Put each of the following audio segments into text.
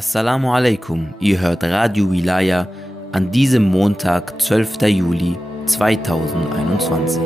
Assalamu alaikum, ihr hört Radio Wilaya an diesem Montag, 12. Juli 2021.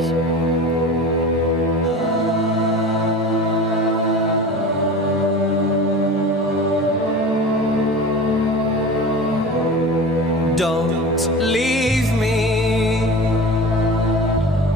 Don't leave me.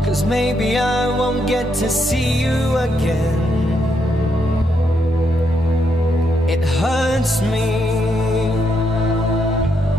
Cause maybe I won't get to see you again. Hurts me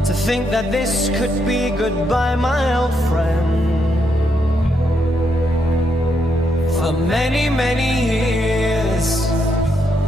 to think that this could be goodbye, my old friend. For many, many years,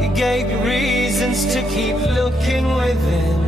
you gave me reasons to keep looking within.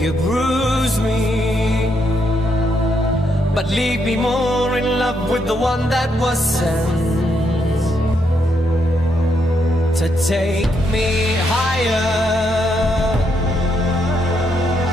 You bruise me, but leave me more in love with the one that was sent to take me higher,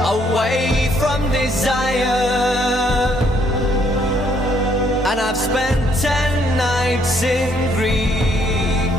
away from desire. And I've spent ten nights in grief.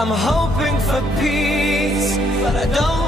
I'm hoping for peace, but I don't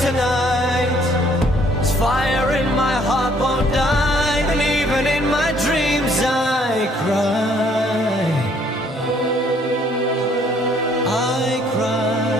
tonight. This fire in my heart won't die, and even in my dreams I cry. I cry.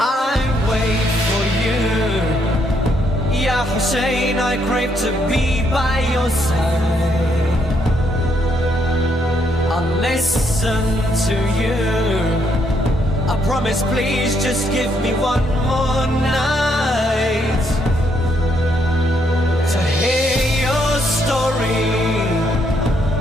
I wait for you. Ya Hussein, I crave to be by your side. I'll listen to you. Promise, please just give me one more night to hear your story.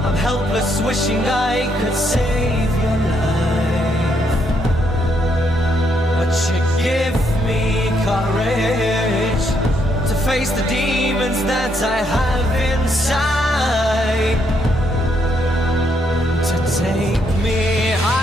I'm helpless, wishing I could save your life. But you give me courage to face the demons that I have inside. To take me higher,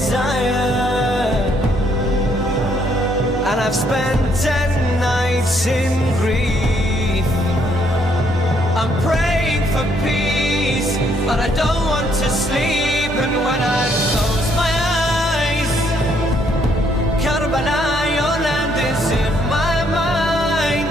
desire. And I've spent ten nights in grief. I'm praying for peace, but I don't want to sleep. And when I close my eyes, Karbala, your land is in my mind.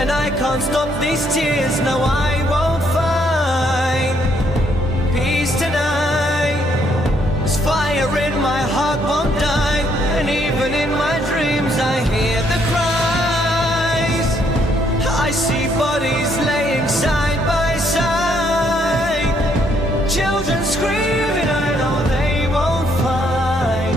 And I can't stop these tears, no, I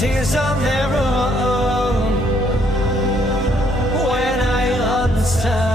tears on their own. When I answer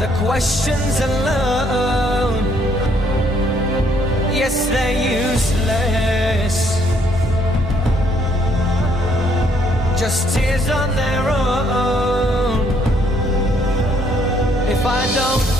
the questions alone, yes, they're useless. Just tears on their own. If I don't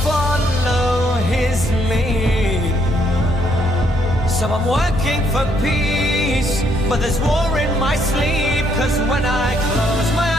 so I'm working for peace, but there's war in my sleep. Cause when I close my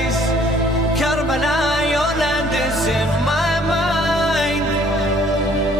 eyes, Karbala, your land is in my mind,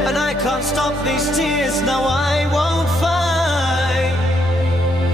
and I can't stop these tears. No, I won't find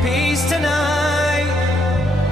peace tonight.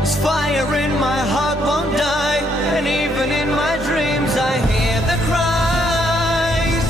This fire in my heart won't die, and even in my dreams I hear the cries.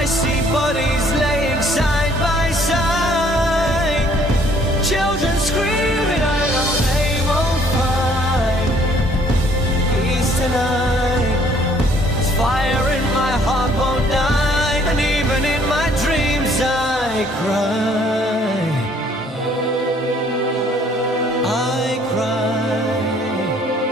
I see bodies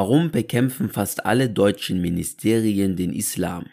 Warum bekämpfen fast alle deutschen Ministerien den Islam?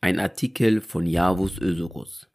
Ein Artikel von Javus Ösurus.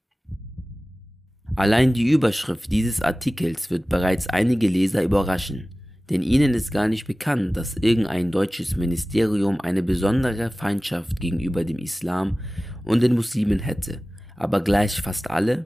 Allein die Überschrift dieses Artikels wird bereits einige Leser überraschen, denn ihnen ist gar nicht bekannt, dass irgendein deutsches Ministerium eine besondere Feindschaft gegenüber dem Islam und den Muslimen hätte, aber gleich fast alle?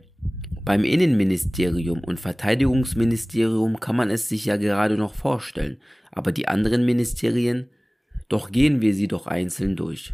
Beim Innenministerium und Verteidigungsministerium kann man es sich ja gerade noch vorstellen, aber die anderen Ministerien? Doch gehen wir sie doch einzeln durch.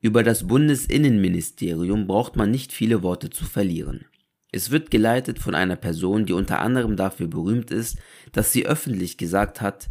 Über das Bundesinnenministerium braucht man nicht viele Worte zu verlieren. Es wird geleitet von einer Person, die unter anderem dafür berühmt ist, dass sie öffentlich gesagt hat,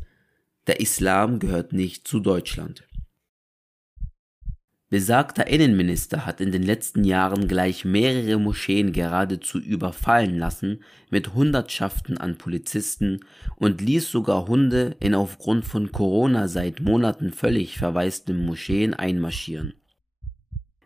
der Islam gehört nicht zu Deutschland. Besagter Innenminister hat in den letzten Jahren gleich mehrere Moscheen geradezu überfallen lassen mit Hundertschaften an Polizisten und ließ sogar Hunde in aufgrund von Corona seit Monaten völlig verwaisten Moscheen einmarschieren.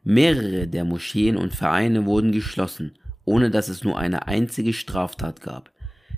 Mehrere der Moscheen und Vereine wurden geschlossen, ohne dass es nur eine einzige Straftat gab.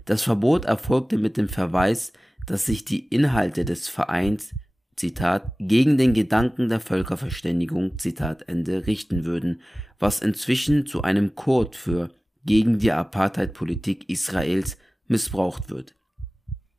Das Verbot erfolgte mit dem Verweis, dass sich die Inhalte des Vereins Zitat, gegen den Gedanken der Völkerverständigung, Zitat Ende, richten würden, was inzwischen zu einem Code für gegen die Apartheid-Politik Israels missbraucht wird.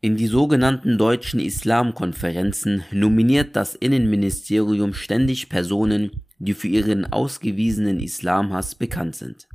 In die sogenannten deutschen Islamkonferenzen nominiert das Innenministerium ständig Personen, die für ihren ausgewiesenen Islamhass bekannt sind.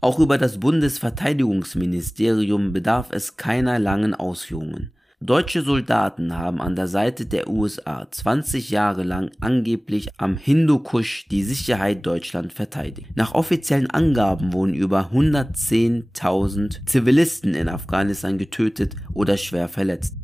Auch über das Bundesverteidigungsministerium bedarf es keiner langen Ausführungen. Deutsche Soldaten haben an der Seite der USA 20 Jahre lang angeblich am Hindukusch die Sicherheit Deutschland verteidigt. Nach offiziellen Angaben wurden über 110.000 Zivilisten in Afghanistan getötet oder schwer verletzt.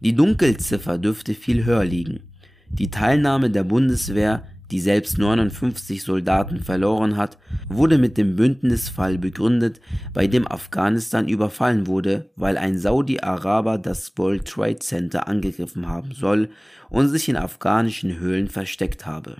Die Dunkelziffer dürfte viel höher liegen. Die Teilnahme der Bundeswehr die selbst 59 Soldaten verloren hat, wurde mit dem Bündnisfall begründet, bei dem Afghanistan überfallen wurde, weil ein Saudi-Araber das World Trade Center angegriffen haben soll und sich in afghanischen Höhlen versteckt habe.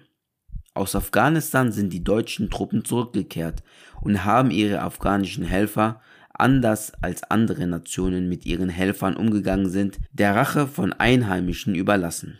Aus Afghanistan sind die deutschen Truppen zurückgekehrt und haben ihre afghanischen Helfer, anders als andere Nationen mit ihren Helfern umgegangen sind, der Rache von Einheimischen überlassen.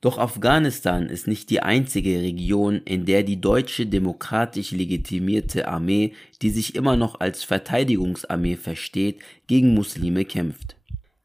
Doch Afghanistan ist nicht die einzige Region, in der die deutsche demokratisch legitimierte Armee, die sich immer noch als Verteidigungsarmee versteht, gegen Muslime kämpft.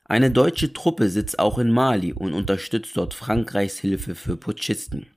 Eine deutsche Truppe sitzt auch in Mali und unterstützt dort Frankreichs Hilfe für Putschisten.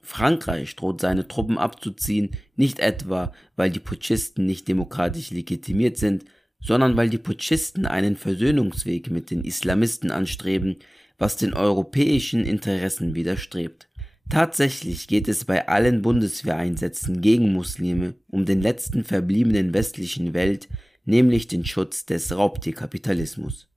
Frankreich droht seine Truppen abzuziehen, nicht etwa, weil die Putschisten nicht demokratisch legitimiert sind, sondern weil die Putschisten einen Versöhnungsweg mit den Islamisten anstreben, was den europäischen Interessen widerstrebt. Tatsächlich geht es bei allen Bundeswehreinsätzen gegen Muslime um den letzten verbliebenen westlichen Welt, nämlich den Schutz des Raubtierkapitalismus.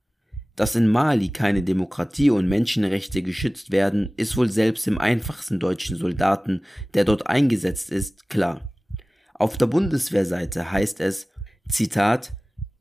Dass in Mali keine Demokratie und Menschenrechte geschützt werden, ist wohl selbst im einfachsten deutschen Soldaten, der dort eingesetzt ist, klar. Auf der Bundeswehrseite heißt es, Zitat,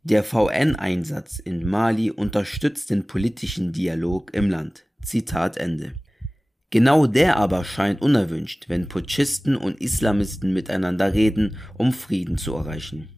der VN-Einsatz in Mali unterstützt den politischen Dialog im Land. Zitat Ende. Genau der aber scheint unerwünscht, wenn Putschisten und Islamisten miteinander reden, um Frieden zu erreichen.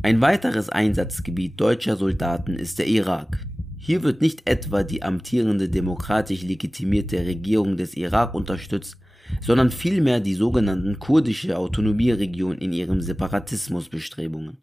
Ein weiteres Einsatzgebiet deutscher Soldaten ist der Irak. Hier wird nicht etwa die amtierende demokratisch legitimierte Regierung des Irak unterstützt, sondern vielmehr die sogenannten kurdische Autonomieregion in ihren Separatismusbestrebungen.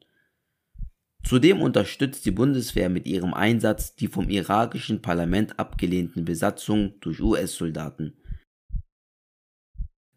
Zudem unterstützt die Bundeswehr mit ihrem Einsatz die vom irakischen Parlament abgelehnten Besatzungen durch US-Soldaten.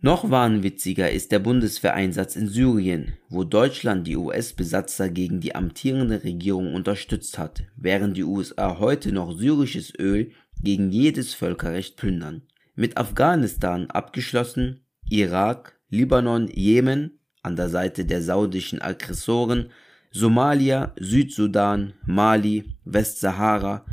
Noch wahnwitziger ist der Bundeswehreinsatz in Syrien, wo Deutschland die US-Besatzer gegen die amtierende Regierung unterstützt hat, während die USA heute noch syrisches Öl gegen jedes Völkerrecht plündern. Mit Afghanistan abgeschlossen, Irak, Libanon, Jemen an der Seite der saudischen Aggressoren Somalia, Südsudan, Mali, Westsahara,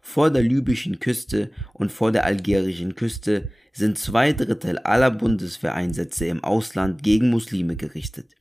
vor der libyschen Küste und vor der algerischen Küste sind zwei Drittel aller Bundeswehreinsätze im Ausland gegen Muslime gerichtet.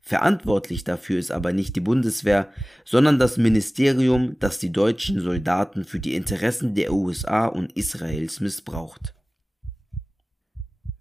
Verantwortlich dafür ist aber nicht die Bundeswehr, sondern das Ministerium, das die deutschen Soldaten für die Interessen der USA und Israels missbraucht.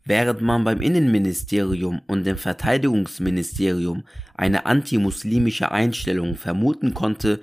Während man beim Innenministerium und dem Verteidigungsministerium eine antimuslimische Einstellung vermuten konnte,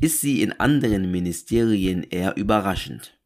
ist sie in anderen Ministerien eher überraschend.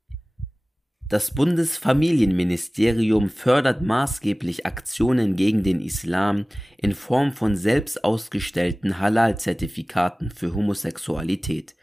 Das Bundesfamilienministerium fördert maßgeblich Aktionen gegen den Islam in Form von selbst ausgestellten Halal-Zertifikaten für Homosexualität.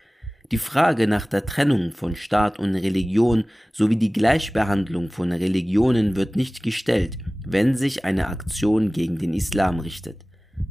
Die Frage nach der Trennung von Staat und Religion sowie die Gleichbehandlung von Religionen wird nicht gestellt, wenn sich eine Aktion gegen den Islam richtet.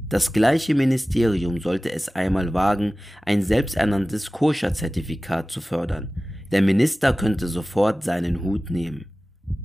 Das gleiche Ministerium sollte es einmal wagen, ein selbsternanntes Koscher-Zertifikat zu fördern der Minister könnte sofort seinen Hut nehmen.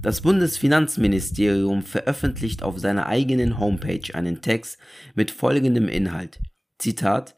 Das Bundesfinanzministerium veröffentlicht auf seiner eigenen Homepage einen Text mit folgendem Inhalt. Zitat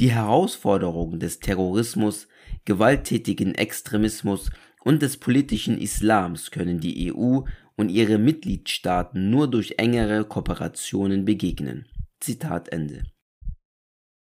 Die Herausforderungen des Terrorismus, gewalttätigen Extremismus und des politischen Islams können die EU und ihre Mitgliedstaaten nur durch engere Kooperationen begegnen. Zitat Ende.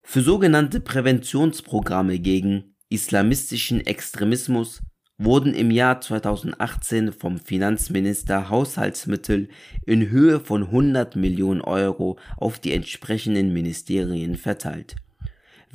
Für sogenannte Präventionsprogramme gegen islamistischen Extremismus wurden im Jahr 2018 vom Finanzminister Haushaltsmittel in Höhe von 100 Millionen Euro auf die entsprechenden Ministerien verteilt.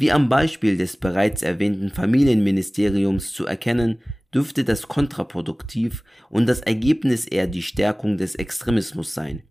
Wie am Beispiel des bereits erwähnten Familienministeriums zu erkennen, dürfte das kontraproduktiv und das Ergebnis eher die Stärkung des Extremismus sein.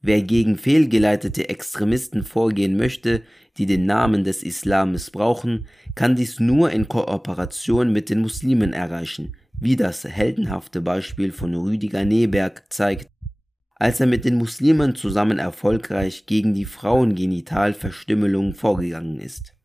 Wer gegen fehlgeleitete Extremisten vorgehen möchte, die den Namen des Islam missbrauchen, kann dies nur in Kooperation mit den Muslimen erreichen, wie das heldenhafte Beispiel von Rüdiger Neberg zeigt, als er mit den Muslimen zusammen erfolgreich gegen die Frauengenitalverstümmelung vorgegangen ist.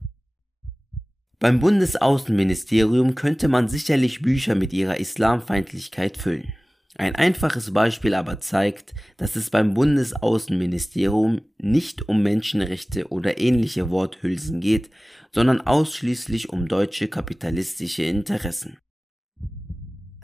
Beim Bundesaußenministerium könnte man sicherlich Bücher mit ihrer Islamfeindlichkeit füllen. Ein einfaches Beispiel aber zeigt, dass es beim Bundesaußenministerium nicht um Menschenrechte oder ähnliche Worthülsen geht, sondern ausschließlich um deutsche kapitalistische Interessen.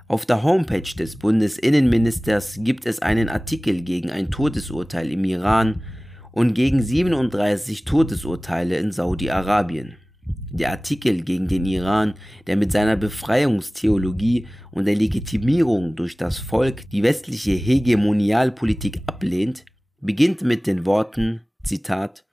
Auf der Homepage des Bundesinnenministers gibt es einen Artikel gegen ein Todesurteil im Iran und gegen 37 Todesurteile in Saudi-Arabien. Der Artikel gegen den Iran, der mit seiner Befreiungstheologie und der Legitimierung durch das Volk die westliche Hegemonialpolitik ablehnt, beginnt mit den Worten, Zitat,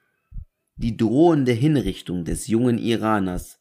die drohende Hinrichtung des jungen Iraners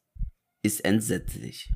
ist entsetzlich.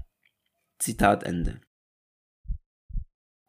Zitat Ende.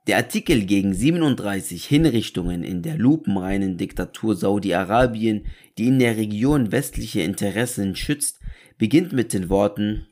Der Artikel gegen 37 Hinrichtungen in der lupenreinen Diktatur Saudi-Arabien, die in der Region westliche Interessen schützt, beginnt mit den Worten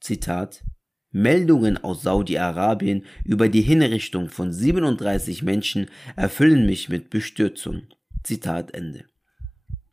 Zitat Meldungen aus Saudi-Arabien über die Hinrichtung von 37 Menschen erfüllen mich mit Bestürzung. Zitat Ende.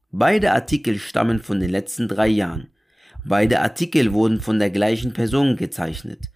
Beide Artikel stammen von den letzten drei Jahren. Beide Artikel wurden von der gleichen Person gezeichnet.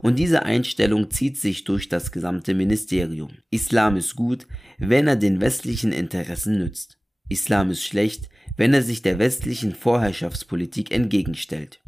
Und diese Einstellung zieht sich durch das gesamte Ministerium. Islam ist gut, wenn er den westlichen Interessen nützt. Islam ist schlecht, wenn er sich der westlichen Vorherrschaftspolitik entgegenstellt.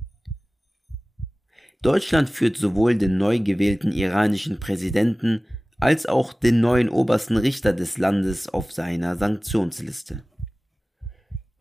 Deutschland führt sowohl den neu gewählten iranischen Präsidenten als auch den neuen obersten Richter des Landes auf seiner Sanktionsliste.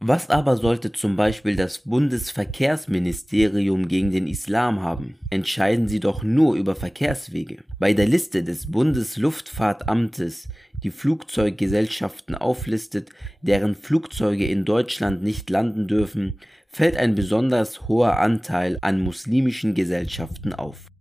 Was aber sollte zum Beispiel das Bundesverkehrsministerium gegen den Islam haben? Entscheiden sie doch nur über Verkehrswege. Bei der Liste des Bundesluftfahrtamtes die Flugzeuggesellschaften auflistet, deren Flugzeuge in Deutschland nicht landen dürfen, fällt ein besonders hoher Anteil an muslimischen Gesellschaften auf.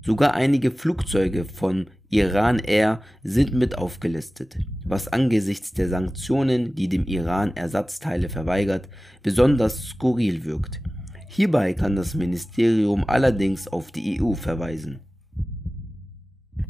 Sogar einige Flugzeuge von Iran Air sind mit aufgelistet, was angesichts der Sanktionen, die dem Iran Ersatzteile verweigert, besonders skurril wirkt. Hierbei kann das Ministerium allerdings auf die EU verweisen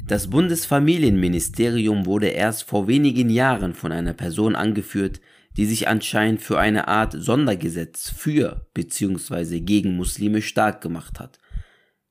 das Bundesfamilienministerium wurde erst vor wenigen Jahren von einer Person angeführt, die sich anscheinend für eine Art Sondergesetz für bzw. gegen Muslime stark gemacht hat.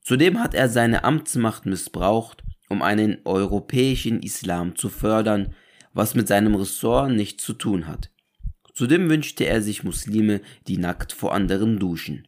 Zudem hat er seine Amtsmacht missbraucht, um einen europäischen Islam zu fördern, was mit seinem Ressort nichts zu tun hat. Zudem wünschte er sich Muslime, die nackt vor anderen duschen.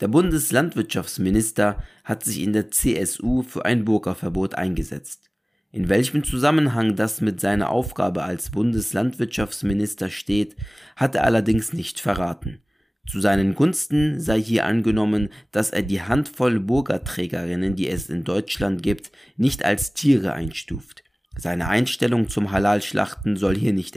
Der Bundeslandwirtschaftsminister hat sich in der CSU für ein Burka-Verbot eingesetzt. In welchem Zusammenhang das mit seiner Aufgabe als Bundeslandwirtschaftsminister steht, hat er allerdings nicht verraten. Zu seinen Gunsten sei hier angenommen, dass er die Handvoll Burgerträgerinnen, die es in Deutschland gibt, nicht als Tiere einstuft. Seine Einstellung zum Halalschlachten soll hier nicht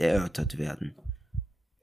erörtert werden.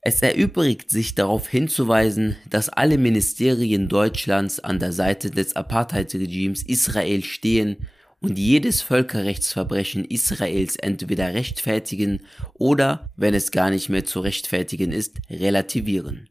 Es erübrigt sich darauf hinzuweisen, dass alle Ministerien Deutschlands an der Seite des Apartheid-Regimes Israel stehen und jedes Völkerrechtsverbrechen Israels entweder rechtfertigen oder, wenn es gar nicht mehr zu rechtfertigen ist, relativieren.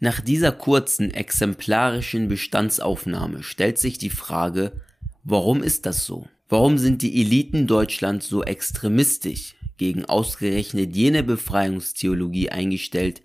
Nach dieser kurzen, exemplarischen Bestandsaufnahme stellt sich die Frage, warum ist das so? Warum sind die Eliten Deutschlands so extremistisch gegen ausgerechnet jene Befreiungstheologie eingestellt,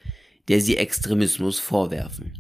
der sie Extremismus vorwerfen?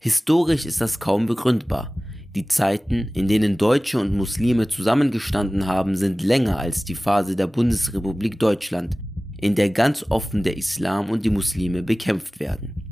Historisch ist das kaum begründbar. Die Zeiten, in denen Deutsche und Muslime zusammengestanden haben, sind länger als die Phase der Bundesrepublik Deutschland, in der ganz offen der Islam und die Muslime bekämpft werden.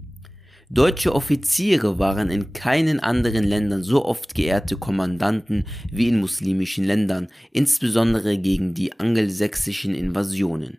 Deutsche Offiziere waren in keinen anderen Ländern so oft geehrte Kommandanten wie in muslimischen Ländern, insbesondere gegen die angelsächsischen Invasionen.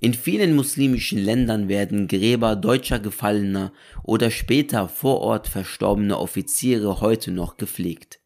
In vielen muslimischen Ländern werden Gräber deutscher Gefallener oder später vor Ort verstorbener Offiziere heute noch gepflegt.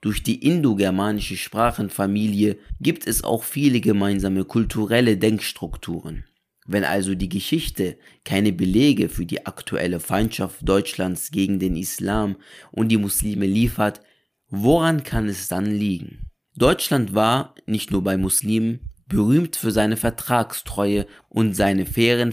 Durch die indogermanische Sprachenfamilie gibt es auch viele gemeinsame kulturelle Denkstrukturen. Wenn also die Geschichte keine Belege für die aktuelle Feindschaft Deutschlands gegen den Islam und die Muslime liefert, woran kann es dann liegen? Deutschland war, nicht nur bei Muslimen, berühmt für seine Vertragstreue und seine fairen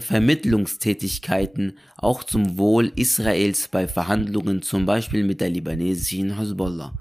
Vermittlungstätigkeiten auch zum Wohl Israels bei Verhandlungen zum Beispiel mit der libanesischen Hezbollah.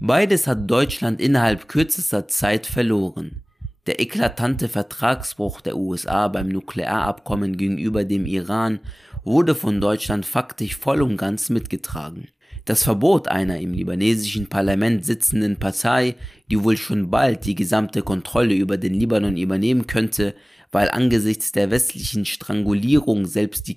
Beides hat Deutschland innerhalb kürzester Zeit verloren. Der eklatante Vertragsbruch der USA beim Nuklearabkommen gegenüber dem Iran wurde von Deutschland faktisch voll und ganz mitgetragen. Das Verbot einer im libanesischen Parlament sitzenden Partei, die wohl schon bald die gesamte Kontrolle über den Libanon übernehmen könnte, weil angesichts der westlichen Strangulierung selbst die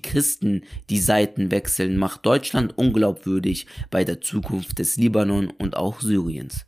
Christen die Seiten wechseln, macht Deutschland unglaubwürdig bei der Zukunft des Libanon und auch Syriens.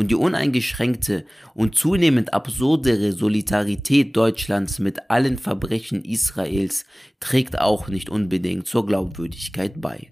Und die uneingeschränkte und zunehmend absurdere Solidarität Deutschlands mit allen Verbrechen Israels trägt auch nicht unbedingt zur Glaubwürdigkeit bei.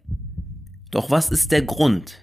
Doch was ist der Grund?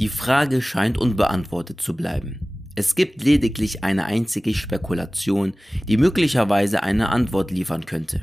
Die Frage scheint unbeantwortet zu bleiben. Es gibt lediglich eine einzige Spekulation, die möglicherweise eine Antwort liefern könnte.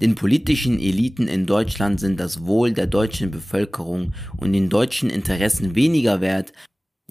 Den politischen Eliten in Deutschland sind das Wohl der deutschen Bevölkerung und den deutschen Interessen weniger wert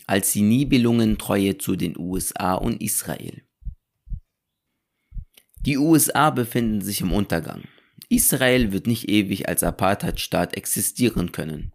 als die Nibelungentreue zu den USA und Israel. Die USA befinden sich im Untergang. Israel wird nicht ewig als Apartheidstaat existieren können.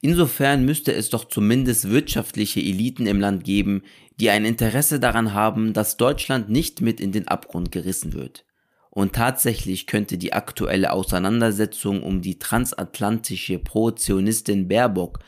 Insofern müsste es doch zumindest wirtschaftliche Eliten im Land geben, die ein Interesse daran haben, dass Deutschland nicht mit in den Abgrund gerissen wird. Und tatsächlich könnte die aktuelle Auseinandersetzung um die transatlantische Pro-Zionistin Baerbock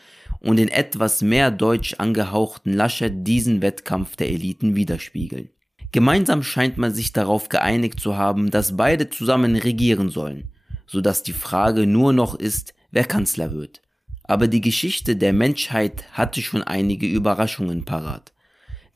und den etwas mehr deutsch angehauchten Laschet diesen Wettkampf der Eliten widerspiegeln. Gemeinsam scheint man sich darauf geeinigt zu haben, dass beide zusammen regieren sollen, so dass die Frage nur noch ist, wer Kanzler wird aber die Geschichte der Menschheit hatte schon einige Überraschungen parat.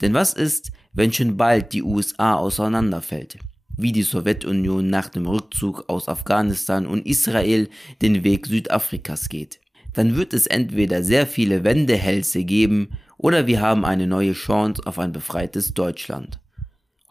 Denn was ist, wenn schon bald die USA auseinanderfällt, wie die Sowjetunion nach dem Rückzug aus Afghanistan und Israel den Weg Südafrikas geht? Dann wird es entweder sehr viele Wendehälse geben oder wir haben eine neue Chance auf ein befreites Deutschland.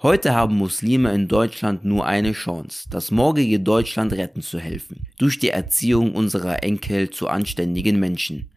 Heute haben Muslime in Deutschland nur eine Chance, das morgige Deutschland retten zu helfen, durch die Erziehung unserer Enkel zu anständigen Menschen.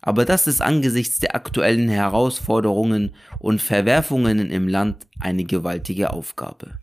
Aber das ist angesichts der aktuellen Herausforderungen und Verwerfungen im Land eine gewaltige Aufgabe.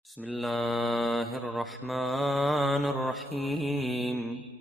Bismillahirrahmanirrahim.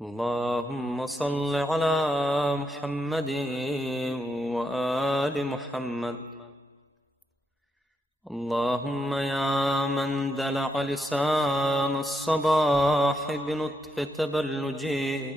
اللهم صل على محمد وآل محمد. اللهم يا من دلع لسان الصباح بنطق تبلجي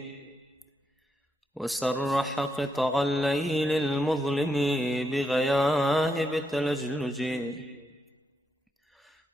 وسرح قطع الليل المظلم بغياهب تلجلجي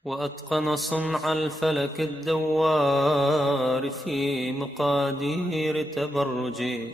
وأتقن صنع الفلك الدوار في مقادير تبرجي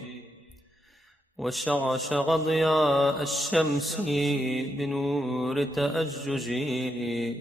وشعشع ضياء الشمس بنور تأججي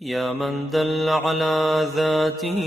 يا من دل على ذاته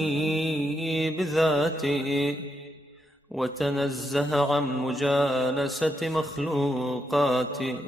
بذاته وتنزه عن مجانسة مخلوقاته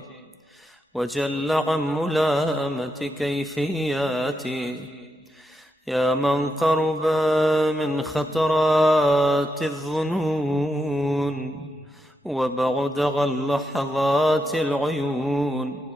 وجل عن ملامة كيفياتي. يا من قرب من خطرات الظنون وبعد اللحظات العيون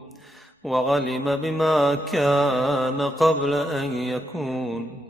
وعلم بما كان قبل أن يكون.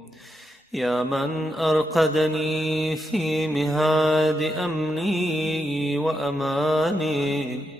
يا من أرقدني في مهاد أمني وأماني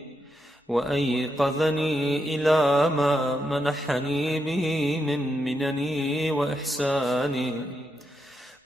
وأيقظني إلى ما منحني به من منني وإحساني.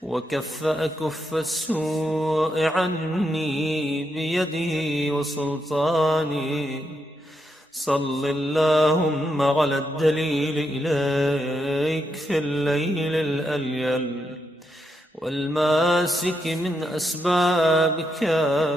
وكف أكف السوء عني بيده وسلطاني. صل اللهم على الدليل إليك في الليل الأليل. والماسك من أسبابك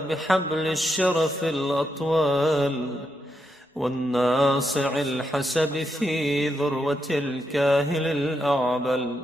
بحبل الشرف الأطول. والناصع الحسب في ذروة الكاهل الأعبل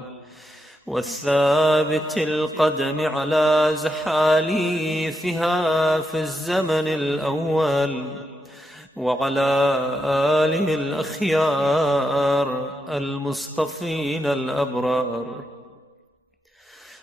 والثابت القدم على زحاليفها في الزمن الأول وعلى آله الأخيار المصطفين الأبرار.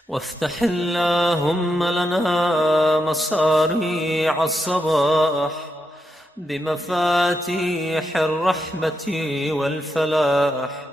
وافتح اللهم لنا مصاريع الصباح بمفاتيح الرحمة والفلاح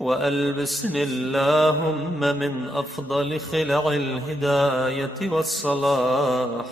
وألبسني اللهم من أفضل خلع الهداية والصلاح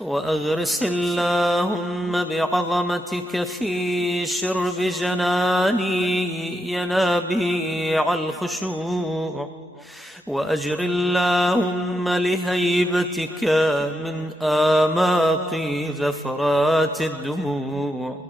وأغرس اللهم بعظمتك في شرب جناني ينابيع الخشوع. وأجر اللهم لهيبتك من آماق زفرات الدموع.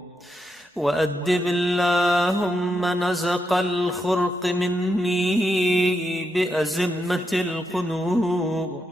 وأدب اللهم نزق الخرق مني بأزمة القنوع.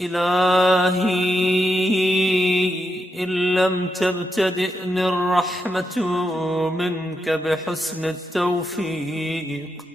إلهي إن لم تبتدئني الرحمة منك بحسن التوفيق.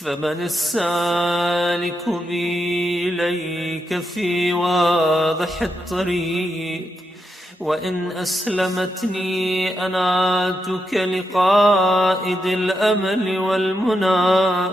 فمن السالك بي إليك في واضح الطريق وإن أسلمتني أناتك لقائد الأمل والمنى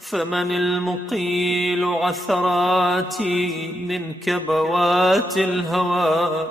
فمن المقيل عثراتي من كبوات الهوى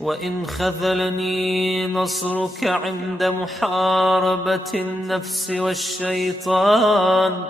وإن خذلني نصرك عند محاربة النفس والشيطان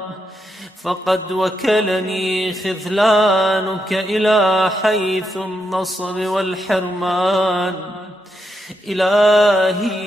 فقد وكلني خذلانك إلى حيث النصر والحرمان. إلهي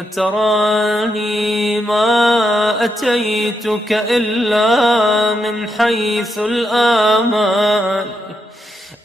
أتراني ما أتيتك إلا من حيث الآمال.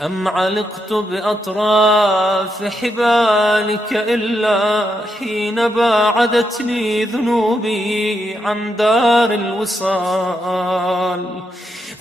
أم علقت بأطراف حبالك إلا حين باعدتني ذنوبي عن دار الوصال؟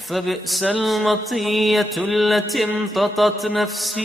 فبئس المطية التي امتطت نفسي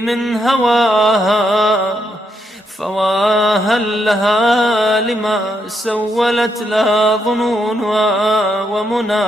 من هواها فواها لها لما سولت لها ظنونها ومنى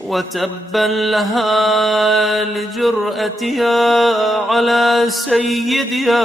وتبا لها لجرأتها على سيدها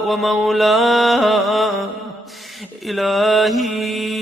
ومولاها. إلهي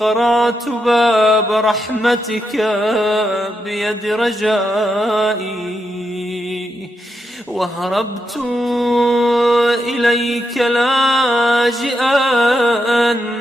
قرأت باب رحمتك بيد رجائي. وهربت إليك لاجئا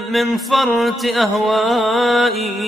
من فرط أهوائي.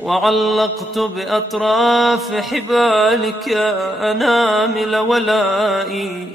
وعلقت بأطراف حبالك أنامل ولائي.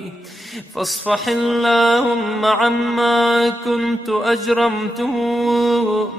فاصفح اللهم عما كنت أجرمته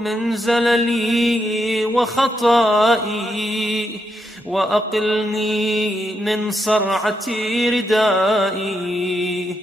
من زللي وخطائي. وأقلني من صرعة ردائي.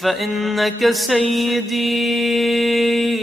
فإنك سيدي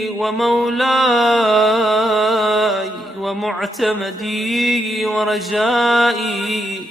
ومولاي. ومعتمدي ورجائي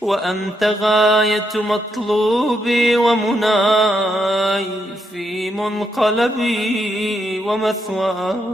وأنت غاية مطلوبي ومناي في منقلبي ومثواي.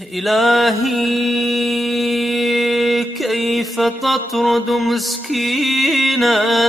إلهي كيف تطرد مسكينا؟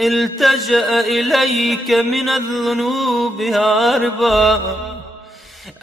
التجأ إليك من الذنوب هاربا.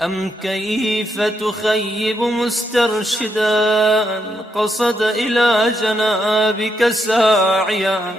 أم كيف تخيب مسترشدا قصد إلى جنابك ساعيا؟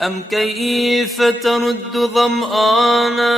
أم كيف ترد ظمآنا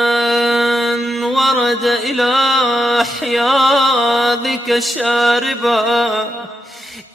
ورد إلى حياضك شاربا؟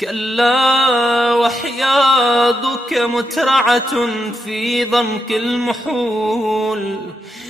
كلا وحياضك مترعة في ضنك المحول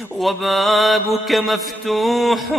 وبابك مفتوح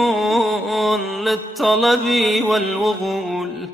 للطلب والوغول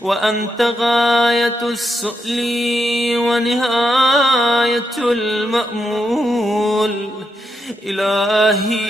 وأنت غاية السؤل ونهاية المأمول. إلهي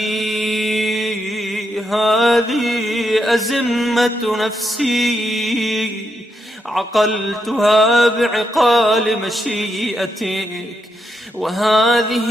هذه أزمة نفسي. عقلتها بعقال مشيئتك وهذه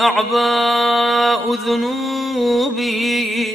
أعباء ذنوبي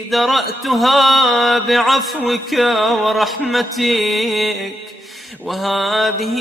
درأتها بعفوك ورحمتك وهذه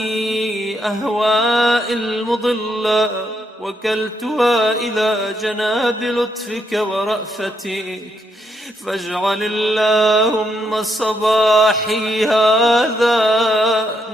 أهواء المضلة وكلتها إلى جناب لطفك ورأفتك. فاجعل اللهم صباحي هذا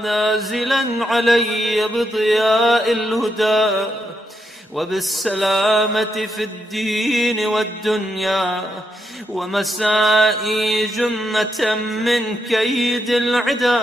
نازلا علي بضياء الهدى وبالسلامة في الدين والدنيا ومسائي جنة من كيد العدا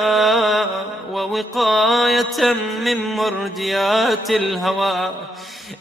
ووقاية من مرديات الهوى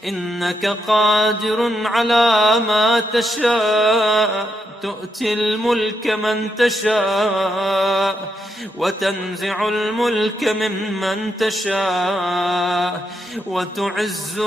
إنك قادر على ما تشاء تؤتي الملك من تشاء وتنزع الملك ممن تشاء وتعز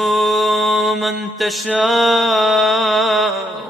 من تشاء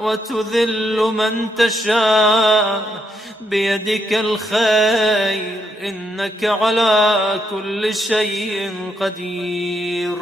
وتذل من تشاء بيدك الخير إنك على كل شيء قدير.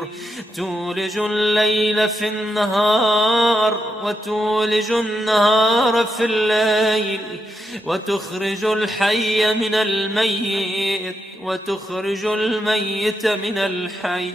تولج الليل في النهار وتولج النهار في الليل وتخرج الحي من الميت وتخرج الميت من الحي.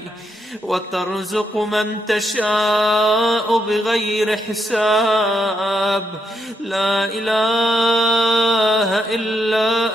وترزق من تشاء بغير حساب. لا إله إلا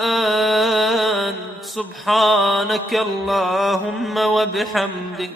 أنت. سبحانك اللهم وبحمدك.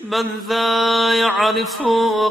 من ذا يعرف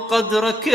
قدرك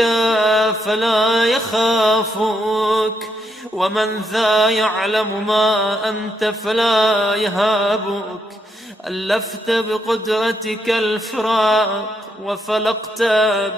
فلا يخافك. ومن ذا يعلم ما أنت فلا يهابك. ألفت بقدرتك الفراق وفلقت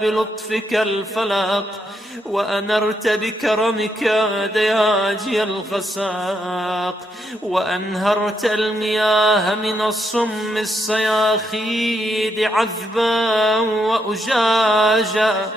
بلطفك الفلق وأنرت بكرمك دياجي الخساق وأنهرت المياه من الصم الصياخيد عذبا وأجاجا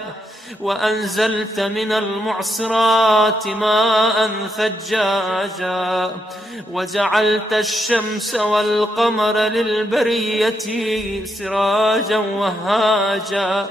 وأنزلت من المعصرات ماء ثجاجا وجعلت الشمس والقمر للبرية سراجا وهاجا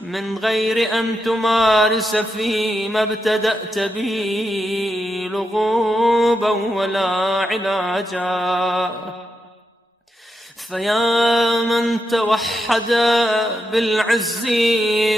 من غير أن تمارس فيما ابتدأت به لغوبا ولا علاجا فيا من توحد بالعز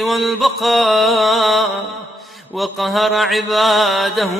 والبقاء وقهر عباده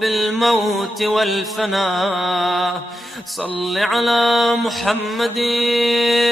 بالموت والفناء. صل على محمد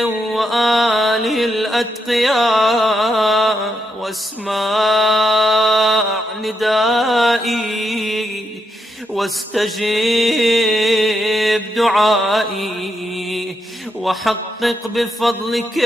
وآله الأتقياء واسمع ندائي. واستجيب دعائي وحقق بفضلك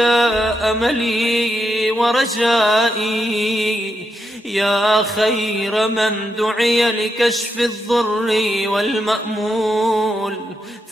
أملي ورجائي. يا خير من دعي لكشف الضر والمأمول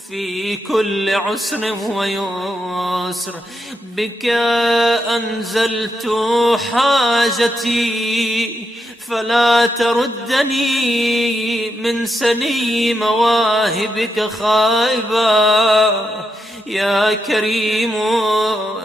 في كل عسر ويسر. بك أنزلت حاجتي فلا تردني من سني مواهبك خائبا. يا كريم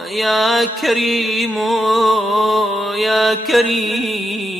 يا كريم يا كريم.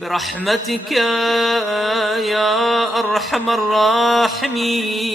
برحمتك يا أرحم الراحمين.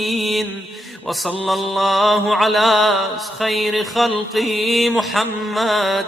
وصلى الله على خير خلقه محمد.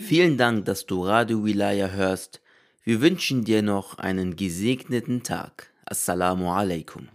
Vielen Dank, dass du Radio Wilaya hörst. Wir wünschen dir noch einen gesegneten Tag. Assalamu alaikum.